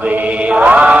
Ave, Ave.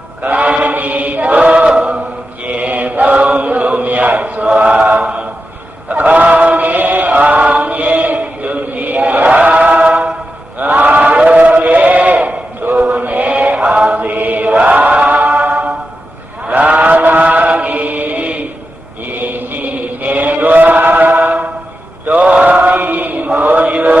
မောယု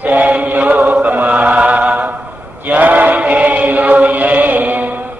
စေယောကမာယံခေယောယေ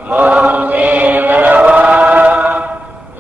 မောစေသရဝါ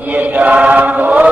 ယတာမော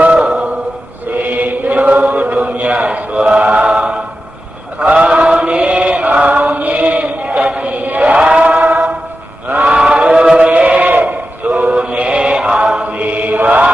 စေယောဒုမြတ်စွာအခါနေအောင်နေတတိယငါတို့ရဲ့ဒုနေအောင်ဒီပါ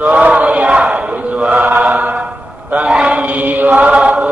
သောရယုဇဝတံဤဝဟု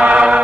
Bye.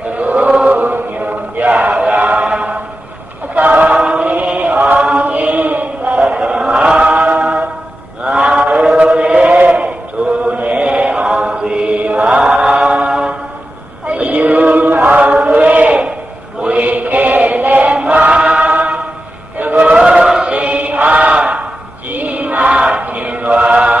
Amin.